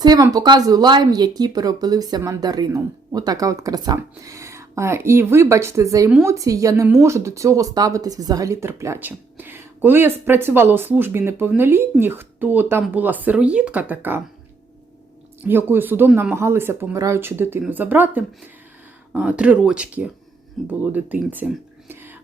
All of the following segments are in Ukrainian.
Це я вам показую лайм, який переопилився мандарином. Отака от краса. І вибачте за емоції, я не можу до цього ставитись взагалі терпляче. Коли я працювала у службі неповнолітніх, то там була сироїдка така, якою судом намагалися помираючу дитину забрати. Три рочки було дитинці.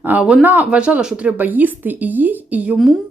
Вона вважала, що треба їсти і їй, і йому.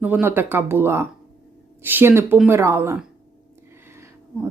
Ну, вона така була, ще не помирала.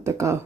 Така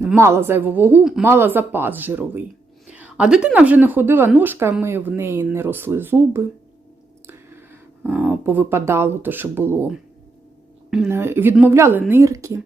мала зайву вагу, мала запас жировий. А дитина вже не ходила ножками, в неї не росли зуби, повипадало те, що було. Відмовляли нирки.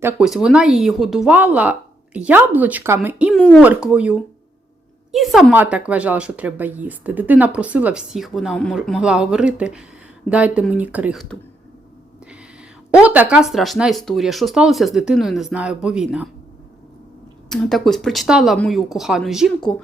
Так ось вона її годувала яблучками і морквою. І сама так вважала, що треба їсти. Дитина просила всіх, вона могла говорити: дайте мені крихту. О, така страшна історія. Що сталося з дитиною, не знаю, бо війна. Так ось прочитала мою кохану жінку,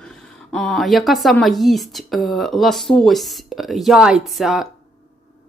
яка сама їсть е, ласось, яйця,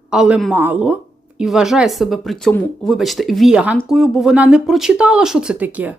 але мало, і вважає себе при цьому, вибачте, веганкою, бо вона не прочитала, що це таке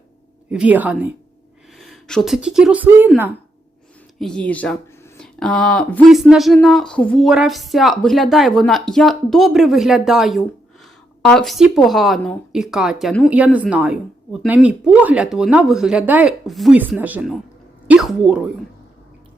вегани. Що це тільки рослинна їжа. Виснажена, хвора вся, виглядає вона, я добре виглядаю, а всі погано, і Катя, ну я не знаю. От, на мій погляд, вона виглядає виснажено і хворою.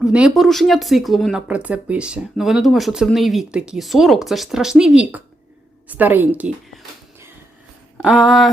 В неї порушення циклу, вона про це пише. Ну, вона думає, що це в неї вік такий. 40 це ж страшний вік старенький. А,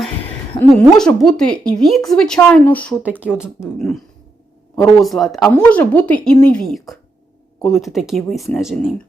ну, може бути і вік, звичайно, що такий от ну, розлад, а може бути і не вік, коли ти такий виснажений.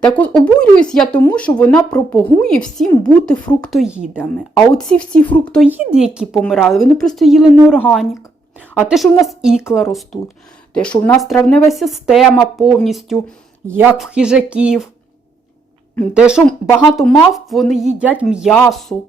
Так от обурююсь я тому, що вона пропагує всім бути фруктоїдами. А оці всі фруктоїди, які помирали, вони просто їли не органік. А те, що в нас ікла ростуть, те, що в нас травнева система повністю, як в хижаків, те, що багато мав, вони їдять м'ясо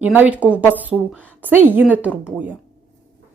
і навіть ковбасу, це її не турбує.